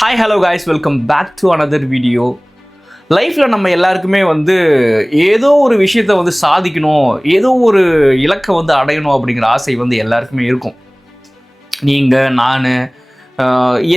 Hi hello guys welcome back to another video லைஃப்பில் நம்ம எல்லாருக்குமே வந்து ஏதோ ஒரு விஷயத்தை வந்து சாதிக்கணும் ஏதோ ஒரு இலக்கை வந்து அடையணும் அப்படிங்கிற ஆசை வந்து எல்லாருக்குமே இருக்கும். நீங்கள் நான்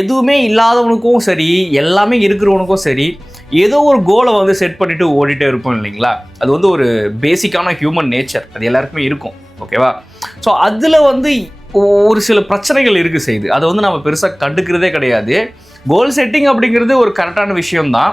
எதுவுமே இல்லாதவனுக்கும் சரி எல்லாமே இருக்கிறவனுக்கும் சரி ஏதோ ஒரு கோலை வந்து செட் பண்ணிவிட்டு ஓடிட்டே இருப்போம் இல்லைங்களா? அது வந்து ஒரு பேசிக்கான ஹியூமன் நேச்சர் அது எல்லாருக்குமே இருக்கும். ஓகேவா ஸோ அதில் வந்து ஒரு சில பிரச்சனைகள் இருக்குது செய்யுது அதை வந்து நம்ம பெருசாக கண்டுக்கிறதே கிடையாது. கோல் செட்டிங் அப்படிங்கிறது ஒரு கரெக்டான விஷயம்தான்.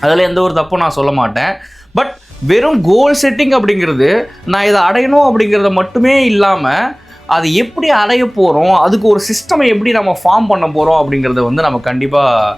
அதில் எந்த ஒரு தப்பும் நான் சொல்ல மாட்டேன். பட் வெறும் கோல் செட்டிங் அப்படிங்கிறது நான் இதை அடையணும் அப்படிங்கிறத மட்டுமே இல்லாமல் அது எப்படி அடைய போகிறோம் அதுக்கு ஒரு சிஸ்டமை எப்படி நம்ம ஃபார்ம் பண்ண போகிறோம் அப்படிங்கிறத வந்து நம்ம கண்டிப்பாக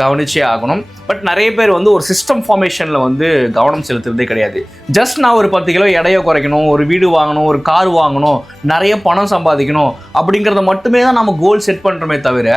கவனிச்சே ஆகணும். பட் நிறைய பேர் வந்து ஒரு சிஸ்டம் ஃபார்மேஷனில் வந்து கவனம் செலுத்துறதே கிடையாது. ஜஸ்ட் நான் ஒரு பத்து கிலோ எடையை குறைக்கணும் ஒரு வீடு வாங்கணும் ஒரு கார் வாங்கணும் நிறைய பணம் சம்பாதிக்கணும் அப்படிங்கிறத மட்டுமே தான் நம்ம கோல் செட் பண்ணுறோமே தவிர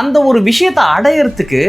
அந்த ஒரு விஷயத்தை அடையிறதுக்கு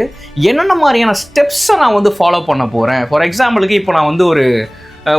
என்னென்ன மாதிரியான ஸ்டெப்ஸை நான் வந்து ஃபாலோ பண்ண போகிறேன் ஃபார் எக்ஸாம்பிளுக்கு இப்போ நான் வந்து ஒரு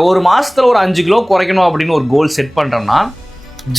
ஒரு மாதத்தில் ஒரு அஞ்சு கிலோ குறைக்கணும் அப்படின்னு ஒரு கோல் செட் பண்ணுறேன்னா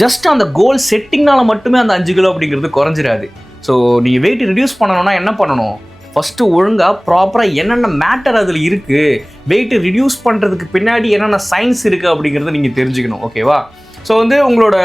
ஜஸ்ட் அந்த கோல் செட்டிங்னால மட்டுமே அந்த அஞ்சு கிலோ அப்படிங்கிறது குறைஞ்சிடாது ஸோ நீங்கள் வெயிட் ரிடியூஸ் பண்ணணும்னா என்ன பண்ணணும்? ஃபஸ்ட்டு ஒழுங்காக ப்ராப்பராக என்னென்ன மேட்டர் அதில் இருக்குது வெயிட் ரிடியூஸ் பண்ணுறதுக்கு பின்னாடி என்னென்ன சயின்ஸ் இருக்குது அப்படிங்கிறத நீங்கள் தெரிஞ்சுக்கணும் ஓகேவா ஸோ வந்து உங்களோட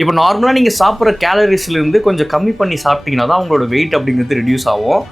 இப்போ நார்மலாக நீங்கள் சாப்பிட்ற கேலரிஸ்லேருந்து கொஞ்சம் கம்மி பண்ணி சாப்பிட்டீங்கன்னா தான் உங்களோட வெயிட் அப்படிங்கிறது ரிடியூஸ் ஆகும்.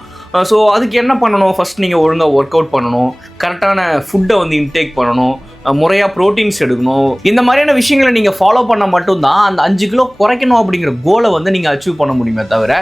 ஸோ அதுக்கு என்ன பண்ணணும்? ஃபஸ்ட் நீங்கள் ஒழுங்காக ஒர்க் அவுட் பண்ணணும் கரெக்டான ஃபுட்டை வந்து இன்டேக் பண்ணணும். முறையாக ப்ரோட்டீன்ஸ் எடுக்கணும். இந்த மாதிரியான விஷயங்களை நீங்கள் ஃபாலோ பண்ணால் மட்டும்தான் அந்த அஞ்சு கிலோ குறைக்கணும் அப்படிங்கிற கோலை வந்து நீங்கள் அச்சீவ் பண்ண முடியுமே தவிர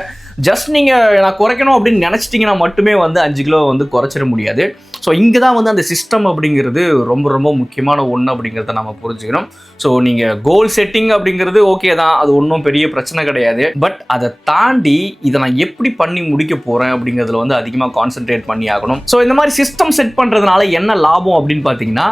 ஜஸ்ட் நீங்கள் நான் குறைக்கணும் அப்படின்னு நினச்சிட்டிங்கன்னா மட்டுமே வந்து அஞ்சு கிலோ வந்து குறைச்சிட முடியாது. ஸோ இங்கே தான் வந்து அந்த சிஸ்டம் அப்படிங்கிறது ரொம்ப ரொம்ப முக்கியமான ஒன்று அப்படிங்கிறத நம்ம புரிஞ்சுக்கணும். ஸோ நீங்கள் கோல் செட்டிங் அப்படிங்கிறது ஓகே தான். அது ஒன்றும் பெரிய பிரச்சனை கிடையாது. பட் அதை தாண்டி இதை நான் எப்படி பண்ணி முடிக்க போகிறேன் அப்படிங்கிறதுல வந்து அதிகமாக கான்சென்ட்ரேட் பண்ணி ஆகணும். ஸோ இந்த மாதிரி சிஸ்டம் செட் பண்ணுறதுனால என்ன லாபம் அப்படின்னு பார்த்தீங்கன்னா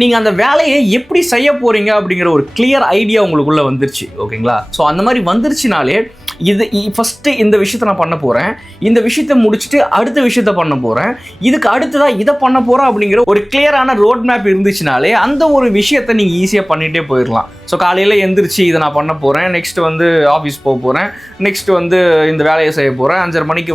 நீங்கள் அந்த வேலையை எப்படி செய்ய போகிறீங்க அப்படிங்கிற ஒரு கிளியர் ஐடியா உங்களுக்குள்ளே வந்துருச்சு. ஓகேங்களா ஸோ அந்த மாதிரி வந்துருச்சுனாலே இது ஃபஸ்ட்டு இந்த விஷயத்தை நான் பண்ண போகிறேன் இந்த விஷயத்தை முடிச்சுட்டு அடுத்த விஷயத்த பண்ண போகிறேன் இதுக்கு அடுத்ததாக இதை பண்ண போகிறோம் அப்படிங்கிற ஒரு கிளியரான ரோட் மேப் இருந்துச்சுனாலே அந்த ஒரு விஷயத்தை நீங்கள் ஈஸியாக பண்ணிகிட்டே போயிடலாம் ஸோ காலையில் எந்திரிச்சு இதை நான் பண்ண போகிறேன் நெக்ஸ்ட்டு வந்து ஆஃபீஸ் போக போகிறேன் நெக்ஸ்ட்டு வந்து இந்த வேலையை செய்ய போகிறேன் அஞ்சரை மணிக்கு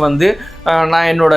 வந்து நான் என்னோட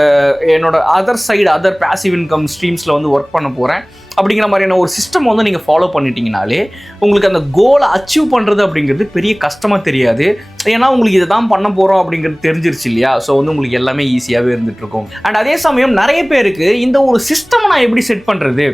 என்னோட other side other passive income ஸ்ட்ரீம்ஸில் வந்து ஒர்க் பண்ண போகிறேன் அப்படிங்கிற மாதிரியான ஒரு சிஸ்டம் வந்து நீங்கள் ஃபாலோ பண்ணிட்டீங்கனாலே உங்களுக்கு அந்த கோலை அச்சீவ் பண்ணுறது அப்படிங்கிறது பெரிய கஷ்டமாக தெரியாது. ஏன்னா உங்களுக்கு இதை தான் பண்ண போகிறோம் அப்படிங்கிறது தெரிஞ்சிருச்சு இல்லையா? ஸோ வந்து உங்களுக்கு எல்லாமே ஈஸியாகவே இருந்துகிட்ருக்கும் அண்ட் அதே சமயம் நிறைய பேருக்கு இந்த ஒரு சிஸ்டம் நான் எப்படி செட் பண்ணுறது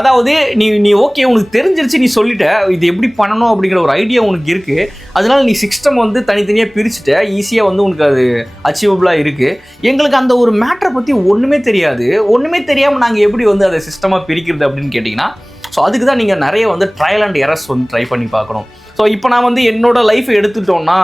அதாவது நீ நீ ஓகே உனக்கு தெரிஞ்சிருச்சு நீ சொல்லிட்ட. இது எப்படி பண்ணணும் அப்படிங்கிற ஒரு ஐடியா உனக்கு இருக்குது அதனால நீ சிஸ்டம் வந்து தனித்தனியாக பிரிச்சுட்ட. ஈஸியாக வந்து உனக்கு அது அச்சீவபிளாக இருக்குது எங்களுக்கு அந்த ஒரு மேட்டரை பற்றி ஒன்றுமே தெரியாது. ஒன்றுமே தெரியாமல் நாங்கள் எப்படி வந்து அதை சிஸ்டமாக பிரிக்கிறது அப்படின்னு கேட்டிங்கன்னா ஸோ அதுக்கு தான் நீங்கள் நிறைய வந்து ட்ரையல் அண்ட் எரர்ஸ் வந்து ட்ரை பண்ணி பார்க்கணும். ஸோ இப்போ நான் வந்து என்னோட லைஃப் எடுத்துட்டோம்னா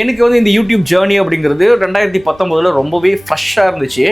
எனக்கு வந்து இந்த யூடியூப் ஜேர்னி அப்படிங்கிறது ரெண்டாயிரத்தி பத்தொம்போதில் ரொம்பவே ஃப்ரெஷ்ஷாக இருந்துச்சு.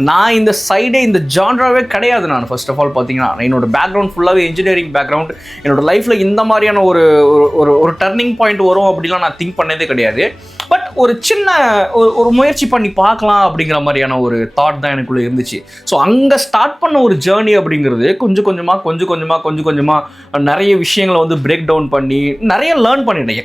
நான் இந்த சைடே இந்த ஜான்ராவே கிடையாது நான். ஃபர்ஸ்ட் ஆஃப் ஆல் பார்த்தீங்கன்னா என்னோட பேக்ரவுண்ட் ஃபுல்லாகவே இன்ஜினியரிங் பேக்ரவுண்ட் என்னோட லைஃப்பில் இந்த மாதிரியான ஒரு ஒரு- ஒரு ஒரு டர்னிங் பாயிண்ட் வரும் அப்படிலாம் நான் திங்க் பண்ணதே கிடையாது. பட் ஒரு சின்ன ஒரு ஒரு முயற்சி பண்ணி பார்க்கலாம் அப்படிங்கிற மாதிரியான ஒரு தாட் தான் எனக்குள்ளே இருந்துச்சு. ஸோ அங்கே ஸ்டார்ட் பண்ண ஒரு ஜேர்னி அப்படிங்கிறது கொஞ்சம் கொஞ்சமாக கொஞ்சம் கொஞ்சமாக கொஞ்சம் கொஞ்சமாக நிறைய விஷயங்களை வந்து பிரேக் டவுன் பண்ணி நிறைய லேர்ன் பண்ணிட்டேன்.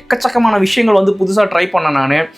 எக்கச்சக்கமான விஷயங்கள் வந்து புதுசாக ட்ரை பண்ணேன் நான்.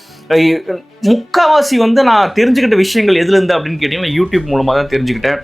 முக்காவாசி வந்து நான் தெரிஞ்சுக்கிட்ட விஷயங்கள் எதுலேருந்து அப்படின்னு கேட்டிங்கன்னா யூடியூப் மூலமாக தான் தெரிஞ்சுக்கிட்டேன்.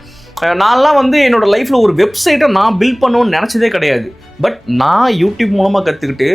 நான்லாம் வந்து என்னோட லைஃப்பில் ஒரு வெப்சைட்டை நான் பில்ட் பண்ணணும்னு நினச்சதே கிடையாது. பட் நான் யூடியூப் மூலமாக கற்றுக்கிட்டு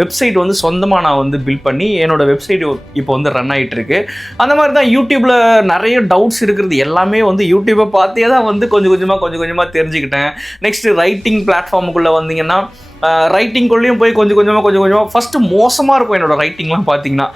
வெப்சைட் வந்து சொந்தமாக நான் வந்து பில்ட் பண்ணி என்னோட வெப்சைட் இப்போ வந்து ரன் ஆகிட்டு இருக்கு அந்த மாதிரி தான் யூடியூப்பில் நிறைய டவுட்ஸ் இருக்கிறது எல்லாமே வந்து யூடியூப்பை பார்த்தே தான் வந்து கொஞ்சம் கொஞ்சமாக கொஞ்சம் கொஞ்சமாக தெரிஞ்சுக்கிட்டேன். நெக்ஸ்ட்டு ரைட்டிங் பிளாட்ஃபார்முக்குள்ளே வந்தீங்கன்னா ரைட்டிங்குள்ளேயும் போய் கொஞ்சம் கொஞ்சமாக கொஞ்சம் கொஞ்சமாக ஃபஸ்ட்டு மோசமாக இருக்கும் என்னோடய ரைட்டிங்லாம் பார்த்தீங்கன்னா.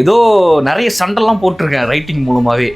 ஏதோ நிறைய சண்டெல்லாம் போட்டிருக்கேன் ரைட்டிங் மூலமாகவே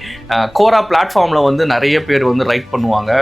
கோரா பிளாட்ஃபார்மில் வந்து நிறைய பேர் வந்து ரைட் பண்ணுவாங்க.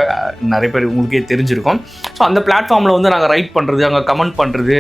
நிறைய பேர் உங்களுக்கே தெரிஞ்சிருக்கும். ஸோ அந்த பிளாட்ஃபார்மில் வந்து நாங்கள் ரைட் பண்ணுறது அங்கே கமெண்ட் பண்ணுறது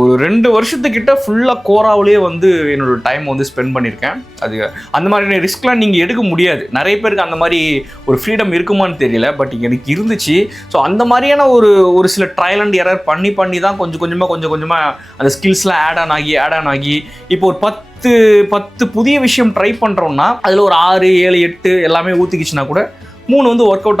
ஒரு ரெண்டு வருஷத்துக்கிட்ட ஃபுல்லாக கோராவிலே வந்து என்னோட டைம் வந்து ஸ்பெண்ட் பண்ணியிருக்கேன். அது அந்த மாதிரியான ரிஸ்க்லாம் நீங்கள் எடுக்க முடியாது. நிறைய பேருக்கு அந்த மாதிரி ஒரு ஃப்ரீடம் இருக்குமான்னு தெரியல பட் எனக்கு இருந்துச்சு. ஸோ அந்த மாதிரியான ஒரு ஒரு சில ட்ரையல் அண்ட் எரர் பண்ணி பண்ணி தான் கொஞ்சம் கொஞ்சமாக கொஞ்சம் கொஞ்சமாக அந்த ஸ்கில்ஸ்லாம் ஆட் ஆன் ஆகி ஆட் ஆன் ஆகி இப்போ ஒரு பத்து பத்து புதிய விஷயம் ட்ரை பண்ணுறோன்னா அதில் ஒரு ஆறு ஏழு எட்டு எல்லாமே ஊற்றிக்கிச்சுன்னா கூட மூணு வந்து ஒர்க் அவுட்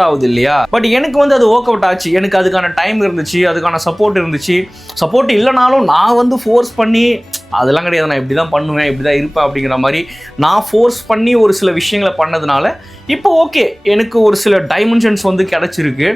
ஆகுது இல்லையா? பட் எனக்கு வந்து அது ஒர்க் அவுட் ஆச்சு. எனக்கு அதுக்கான டைம் இருந்துச்சு அதுக்கான சப்போர்ட் இருந்துச்சு. சப்போர்ட் இல்லைனாலும் நான் வந்து ஃபோர்ஸ் பண்ணி அதெல்லாம் கிடையாது. நான் இப்படி தான் பண்ணுவேன் இப்படி தான் இருப்பேன் அப்படிங்கிற மாதிரி நான் ஃபோர்ஸ் பண்ணி ஒரு சில விஷயங்களை பண்ணதுனால இப்போ ஓகே எனக்கு ஒரு சில டைமென்ஷன்ஸ் வந்து கிடச்சிருக்கு.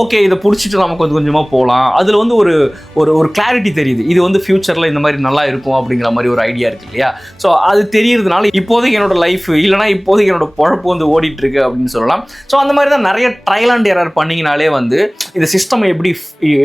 ஓகே இதை பிடிச்சிட்டு நம்ம கொஞ்சம் கொஞ்சமாக போகலாம் அதில் வந்து ஒரு ஒரு ஒரு கிளாரிட்டி தெரியுது. இது வந்து ஃப்யூச்சரில் இந்த மாதிரி நல்லா இருக்கும் அப்படிங்கிற மாதிரி ஒரு ஐடியா இருக்கு இல்லையா? ஸோ அது தெரியறதுனால இப்போதைக்கு என்னோட லைஃப் இல்லைனா இப்போதைக்கு என்னோட பொழப்பு வந்து ஓடிட்டு இருக்கு அப்படின்னு சொல்லலாம். ஸோ அந்த மாதிரி தான் நிறைய ட்ரையல் அண்ட் எரர் பண்ணிங்கனாலே வந்து இந்த சிஸ்டம் எப்படி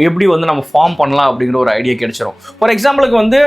எப்படி வந்து நம்ம ஃபார்ம் பண்ணலாம் அப்படிங்கிற ஒரு ஐடியா கிடைச்சிரும். ஃபார் எக்ஸாம்பிளுக்கு வந்து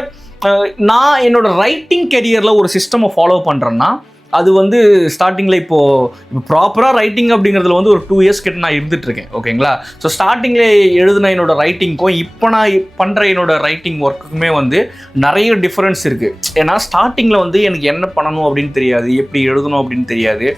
நான் என்னோட ரைட்டிங் கெரியரில் ஒரு சிஸ்டமை ஃபாலோ பண்ணுறேன்னா அது வந்து ஸ்டார்டிங்கில் இப்போது இப்போ ப்ராப்பராக ரைட்டிங் அப்படிங்கிறதுல வந்து ஒரு டூ இயர்ஸ் கிட்ட நான் இருந்துட்டுருக்கேன் ஓகேங்களா? ஸோ ஸ்டார்டிங்கில் எழுதின என்னோட ரைட்டிங்க்கும் இப்போ நான் பண்ணுற என்னோட ரைட்டிங் ஒர்க்குக்குமே வந்து நிறைய டிஃப்ரென்ஸ் இருக்குது ஏன்னா ஸ்டார்டிங்கில் வந்து எனக்கு என்ன பண்ணணும் அப்படின்னு தெரியாது எப்படி எழுதணும் அப்படின்னு தெரியாது.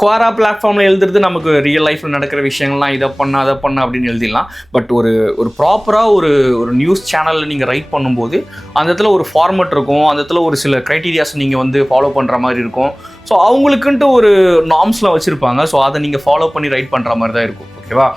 குவாரா பிளாட்ஃபார்மில் எழுதுறது நமக்கு ரியல் லைஃப்பில் நடக்கிற விஷயங்கள்லாம் இதை பண்ண அதை பண்ண அப்படின்னு எழுதிடலாம். பட் ஒரு ஒரு ப்ராப்பராக ஒரு ஒரு நியூஸ் சேனலில் நீங்கள் ரைட் பண்ணும்போது அந்த இடத்துல ஒரு ஃபார்மட் இருக்கும். அந்த இடத்துல ஒரு சில க்ரைட்டீரியாஸ் நீங்கள் வந்து ஃபாலோ பண்ணுற மாதிரி இருக்கும். ஸோ அவங்களுக்குன்ட்டு ஒரு நார்ம்ஸ்லாம் வச்சுருப்பாங்க. ஸோ அதை நீங்கள் ஃபாலோ பண்ணி ரைட் பண்ணுற மாதிரி தான் இருக்கும். ஓகேவா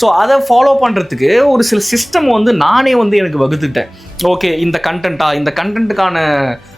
ஸோ அதை ஃபாலோ பண்ணுறதுக்கு ஒரு சில சிஸ்டம் வந்து நானே வந்து எனக்கு வகுத்துட்டேன். ஓகே இந்த கண்டென்ட்டா இந்த கண்டென்ட்டுக்கான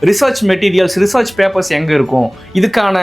ரிசர்ச் மெட்டீரியல்ஸ் ரிசர்ச் பேப்பர்ஸ் எங்கே இருக்கும்? இதுக்கான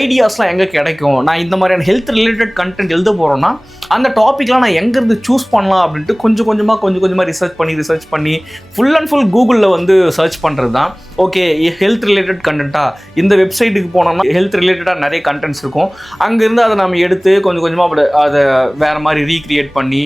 ஐடியாஸ்லாம் எங்கே கிடைக்கும்? நான் இந்த மாதிரியான ஹெல்த் ரிலேட்டட் கண்டென்ட் எழுத போகிறோன்னா அந்த டாப்பிக்லாம் நான் எங்கேருந்து சூஸ் பண்ணலாம் அப்படின்ட்டு கொஞ்சம் கொஞ்சமாக கொஞ்சம் கொஞ்சமாக ரிசர்ச் பண்ணி ரிசர்ச் பண்ணி ஃபுல் அண்ட் ஃபுல் கூகுளில் வந்து சர்ச் பண்ணுறது தான் ஓகே ஹெல்த் ரிலேட்டட் கண்டென்ட்டா இந்த வெப்சைட்டு வீட்டுக்கு போனோம்னா ஹெல்த் ரிலேட்டடாக நிறைய கண்டென்ட்ஸ் இருக்கும். அங்கேருந்து அதை நம்ம எடுத்து கொஞ்சம் கொஞ்சமாக அப்படி அதை வேறு மாதிரி ரீக்ரியேட் பண்ணி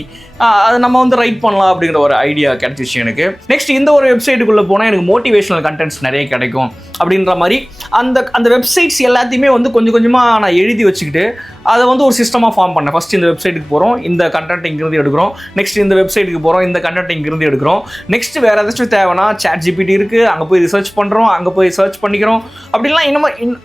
அதை நம்ம வந்து ரைட் பண்ணலாம் அப்படிங்கிற ஒரு ஐடியா கிடைச்சிச்சு எனக்கு. நெக்ஸ்ட் இந்த ஒரு வெப்சைட்டுக்குள்ளே போனால் எனக்கு மோட்டிவேஷனல் கண்டென்ட்ஸ் நிறைய கிடைக்கும் அப்படின்ற மாதிரி அந்த அந்த வெப்சைட்ஸ் எல்லாத்தையுமே வந்து கொஞ்சம் கொஞ்சமாக நான் எழுதி வச்சுக்கிட்டு அதை வந்து ஒரு சிஸ்டமாக ஃபார்ம் பண்ணேன். ஃபஸ்ட் இந்த வெப்சைட்டுக்கு போகிறோம் இந்த கண்டென்ட் இங்கிருந்து எடுக்கிறோம். நெக்ஸ்ட் இந்த வெப்சைட்டுக்கு போகிறோம் இந்த கண்டென்ட் இங்கிருந்து எடுக்கிறோம். நெக்ஸ்ட் வேறு ஏதாச்சும் தேவைன்னா சேட் ஜிபிடி இருக்குது அங்கே போய் ரிசர்ச் பண்ணுறோம் அங்கே போய் சர்ச் பண்ணிக்கிறோம். அப்படிலாம் இன்னமும் இன்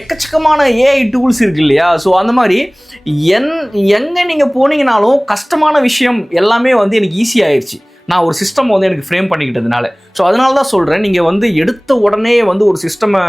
எக்கச்சக்கமான ஏஐ டூல்ஸ் இருக்கு இல்லையா? ஸோ அந்த மாதிரி என் எங்கே நீங்கள் போனீங்கனாலும் கஷ்டமான விஷயம் எல்லாமே வந்து எனக்கு ஈஸியாகிடுச்சு நான் ஒரு சிஸ்டம் வந்து எனக்கு ஃப்ரேம் பண்ணிக்கிட்டதுனால. ஸோ அதனால தான் சொல்கிறேன் நீங்கள் வந்து எடுத்த உடனே வந்து ஒரு சிஸ்டமை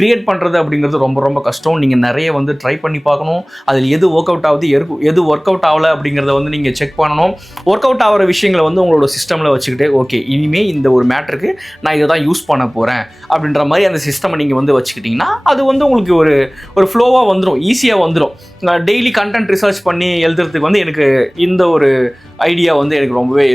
க்ரியேட் பண்ணுறது அப்படிங்கிறது ரொம்ப ரொம்ப கஷ்டம். நீங்கள் நிறைய வந்து ட்ரை பண்ணி பார்க்கணும். அதில் எது ஒர்க் அவுட் ஆகுது எரு- எது ஒர்க் அவுட் ஆகலை அப்படிங்கிறத வந்து நீங்கள் செக் பண்ணணும். ஒர்க் அவுட் ஆகிற விஷயங்களை வந்து உங்களோட சிஸ்டமில் வச்சுக்கிட்டு ஓகே இனிமேல் இந்த ஒரு மேட்டருக்கு நான் இதை தான் யூஸ் பண்ண போகிறேன் அப்படின்ற மாதிரி அந்த சிஸ்டமை நீங்கள் வந்து வச்சுக்கிட்டிங்கன்னா அது வந்து உங்களுக்கு ஒரு ஒரு ஃப்ளோவாக வந்துடும் ஈஸியாக வந்துடும் நான் டெய்லி கண்டென்ட் ரிசர்ச் பண்ணி எழுதுறதுக்கு வந்து எனக்கு இந்த ஒரு ஐடியா வந்து எனக்கு ரொம்பவே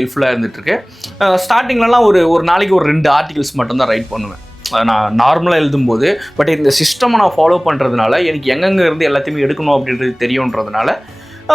ஹெல்ப்ஃபுல்லாக இருந்துகிட்ருக்கு ஸ்டார்டிங்லலாம் ஒரு ஒரு நாளைக்கு ஒரு ரெண்டு ஆர்டிகல்ஸ் மட்டும்தான் ரைட் பண்ணுவேன். நான் நார்மலாக எழுதும்போது பட் இந்த சிஸ்டமை நான் ஃபாலோ பண்ணுறதுனால எனக்கு எங்கெங்கே இருந்து எல்லாத்தையுமே எடுக்கணும் அப்படின்றது தெரியுன்றதுனால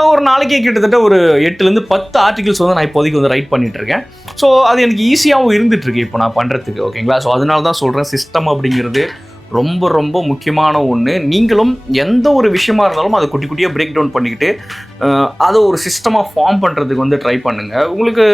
ஒரு நாளைக்கு கிட்டத்தட்ட ஒரு எட்டுலேருந்து பத்து ஆர்டிகிள்ஸ் வந்து நான் இப்போதைக்கு வந்து ரைட் பண்ணிட்டு இருக்கேன் ஸோ அது எனக்கு ஈஸியாகவும் இருந்துகிட்ருக்கு இப்போ நான் பண்ணுறதுக்கு ஓகேங்களா ஸோ அதனால தான் சொல்கிறேன் சிஸ்டம் அப்படிங்கிறது ரொம்ப ரொம்ப முக்கியமான ஒன்று நீங்களும் எந்த ஒரு விஷயமா இருந்தாலும் அதை குட்டி குட்டியாக பிரேக் டவுன் பண்ணிக்கிட்டு அதை ஒரு சிஸ்டமாக ஃபார்ம் பண்ணுறதுக்கு வந்து ட்ரை பண்ணுங்கள் உங்களுக்கு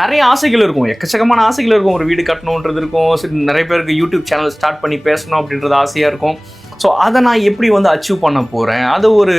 நிறைய ஆசைகள் இருக்கும். எக்கச்சக்கமான ஆசைகள் இருக்கும். ஒரு வீடு கட்டணுன்றது இருக்கும். சரி, நிறைய பேருக்கு யூடியூப் சேனல் ஸ்டார்ட் பண்ணி பேசணும் அப்படின்றது ஆசையாக இருக்கும். ஸோ அதை நான் எப்படி வந்து அச்சீவ் பண்ண போகிறேன் அதை ஒரு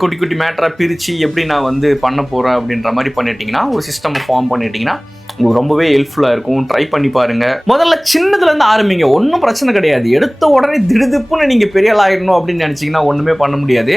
குட்டி குட்டி மேட்டராக பிரித்து எப்படி நான் வந்து பண்ண போகிறேன் அப்படின்ற மாதிரி பண்ணிட்டீங்கன்னா ஒரு சிஸ்டம் ஃபார்ம் பண்ணிட்டீங்கன்னா உங்களுக்கு ரொம்பவே ஹெல்ப்ஃபுல்லாக இருக்கும். ட்ரை பண்ணி பாருங்கள் முதல்ல சின்னதுலேருந்து ஆரம்பிங்க. ஒன்றும் பிரச்சனை கிடையாது. எடுத்த உடனே திடுதிப்புன்னு நீங்கள் பெரிய ஆகிடணும் அப்படின்னு நினச்சிங்கன்னா ஒன்றுமே பண்ண முடியாது.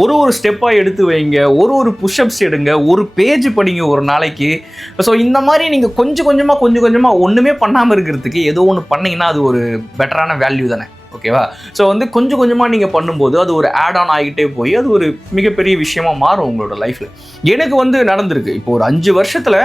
ஒரு ஒரு ஸ்டெப்பாக எடுத்து வைங்க. ஒரு ஒரு புஷ்அப்ஸ் எடுங்க. ஒரு பேஜ் படிங்க ஒரு நாளைக்கு. ஸோ இந்த மாதிரி நீங்கள் கொஞ்சம் கொஞ்சமாக கொஞ்சம் கொஞ்சமாக ஒன்றுமே பண்ணாமல் இருக்கிறதுக்கு ஏதோ ஒன்று பண்ணிங்கன்னா அது ஒரு பெட்டரான வேல்யூ தானே. ஓகேவா ஸோ வந்து கொஞ்சம் கொஞ்சமாக நீங்கள் பண்ணும்போது அது ஒரு ஆட் ஆன் ஆகிட்டே போய் அது ஒரு மிகப்பெரிய விஷயமா மாறும் உங்களோட லைஃப்பில் எனக்கு வந்து நடந்திருக்கு. இப்போ ஒரு அஞ்சு வருஷத்தில்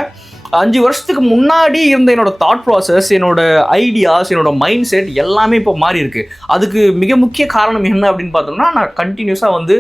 அஞ்சு வருஷத்துக்கு முன்னாடி இருந்த என்னோட தாட் ப்ராசஸ் என்னோட ஐடியாஸ் என்னோட மைண்ட் செட் எல்லாமே இப்போ மாறி இருக்கு அதுக்கு மிக முக்கிய காரணம் என்ன அப்படின்னு பார்த்தோம்னா நான் கண்டினியூஸாக வந்து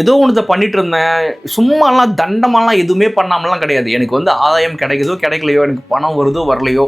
ஏதோ ஒன்றத்தை பண்ணிட்டு இருந்தேன் சும்மாலாம் தண்டமாலாம் எதுவுமே பண்ணாமலாம் கிடையாது. எனக்கு வந்து ஆதாயம் கிடைக்குதோ கிடைக்கலையோ எனக்கு பணம் வருதோ வரலையோ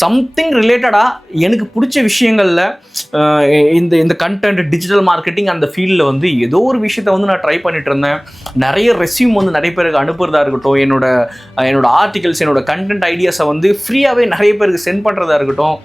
சம்திங் ரிலேட்டடாக எனக்கு பிடிச்ச விஷயங்களில் இந்த இந்த கண்டென்ட் டிஜிட்டல் மார்க்கெட்டிங் அந்த ஃபீல்டில் வந்து ஏதோ ஒரு விஷயத்த வந்து நான் ட்ரை பண்ணிட்டு இருந்தேன் நிறைய ரெஸ்யூம் வந்து நிறைய பேருக்கு அனுப்புறதா இருக்கட்டும் என்னோட என்னோட ஆர்டிகல்ஸ் என்னோட கண்டென்ட் ஐடியாஸை வந்து ஃப்ரீயாகவே நிறைய பேருக்கு சென்ட் பண்ணுறதா இருக்கட்டும்.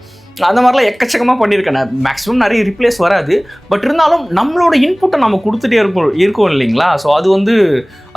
அந்த மாதிரிலாம் எக்கச்சக்கமாக பண்ணியிருக்கேன் மேக்ஸிமம் நிறைய ரிப்ளேஸ் வராது. பட் இருந்தாலும் நம்மளோட இன்புட்டை நம்ம கொடுத்துட்டே இருக்கோம் இருக்கோம் இல்லைங்களா? ஸோ அது வந்து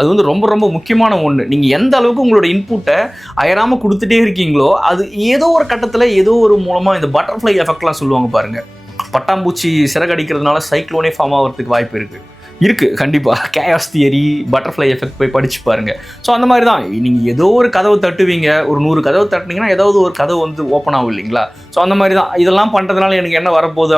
அது வந்து ரொம்ப ரொம்ப முக்கியமான ஒன்று நீங்கள் எந்த அளவுக்கு உங்களோட இன்புட்டை அயராமல் கொடுத்துட்டே இருக்கீங்களோ அது ஏதோ ஒரு கட்டத்தில் ஏதோ ஒரு மூலமாக இந்த பட்டர்ஃப்ளை எஃபெக்ட்லாம் சொல்லுவாங்க பாருங்கள் பட்டாம்பூச்சி சிறகடிக்கிறதுனால சைக்ளோனே ஃபார்ம் ஆகிறதுக்கு வாய்ப்பு இருக்குது இருக்குது கண்டிப்பாக கேஆஸ் தியரி பட்டர்ஃப்ளை எஃபெக்ட் போய் படிச்சு பாருங்க. ஸோ அந்த மாதிரி தான். நீங்கள் ஏதோ ஒரு கதவை தட்டுவீங்க ஒரு நூறு கதவை தட்டினீங்கன்னா ஏதாவது ஒரு கதவு வந்து ஓப்பன் ஆகும் இல்லைங்களா? ஸோ ஸோ அந்த மாதிரி தான். இதெல்லாம் பண்ணுறதுனால எனக்கு என்ன வரப்போகுது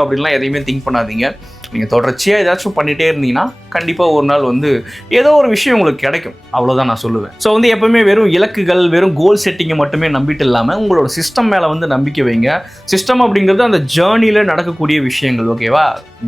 அப்படின்லாம் எதையுமே திங்க் பண்ணாதீங்க. நீங்கள் தொடர்ச்சியாக ஏதாச்சும் பண்ணிகிட்டே இருந்தீங்கன்னா கண்டிப்பாக ஒரு நாள் வந்து ஏதோ ஒரு விஷயம் உங்களுக்கு கிடைக்கும். அவ்வளோதான் நான் சொல்லுவேன். ஸோ வந்து எப்பவுமே வெறும் இலக்குகள் வெறும் கோல் செட்டிங்கை மட்டுமே நம்பிட்டு இல்லாமல் உங்களோட சிஸ்டம் மேலே வந்து நம்பிக்கை வைங்க. சிஸ்டம் அப்படிங்கிறது அந்த ஜேர்னியில் நடக்கக்கூடிய விஷயங்கள் ஓகேவா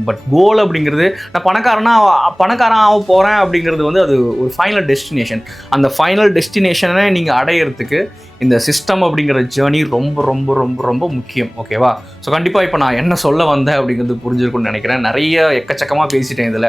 பட் கோல் அப்படிங்கிறது நான் பணக்காரனா பணக்காரன் ஆக போகிறேன் அப்படிங்கிறது வந்து அது ஒரு ஃபைனல் டெஸ்டினேஷன் அந்த ஃபைனல் டெஸ்டினேஷனை நீங்கள் அடையிறதுக்கு இந்த சிஸ்டம் அப்படிங்கிற ஜேர்னி ரொம்ப ரொம்ப ரொம்ப ரொம்ப முக்கியம் ஓகேவா ஸோ கண்டிப்பாக இப்போ நான் என்ன சொல்ல வந்தேன் அப்படிங்கிறது புரிஞ்சிருக்கும்னு நினைக்கிறேன். நிறைய எக்கச்சக்கமாக பேசிட்டேன் இதில்.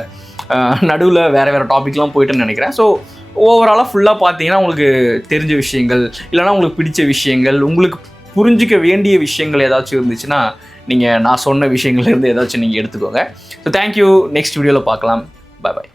நடுவில் வேறு வேறு டாபிக்லாம் போயிட்டுன்னு நினைக்கிறேன். ஸோ ஓவராலாக ஃபுல்லாக பார்த்தீங்கன்னா உங்களுக்கு தெரிஞ்ச விஷயங்கள் இல்லைனா உங்களுக்கு பிடிச்ச விஷயங்கள் உங்களுக்கு புரிஞ்சிக்க வேண்டிய விஷயங்கள் ஏதாச்சும் இருந்துச்சுன்னா நீங்கள் நான் சொன்ன விஷயங்கள்லேருந்து ஏதாச்சும் நீங்கள் எடுத்துக்கோங்க. ஸோ தேங்க்யூ நெக்ஸ்ட் வீடியோவில் பார்க்கலாம். பாய் பாய்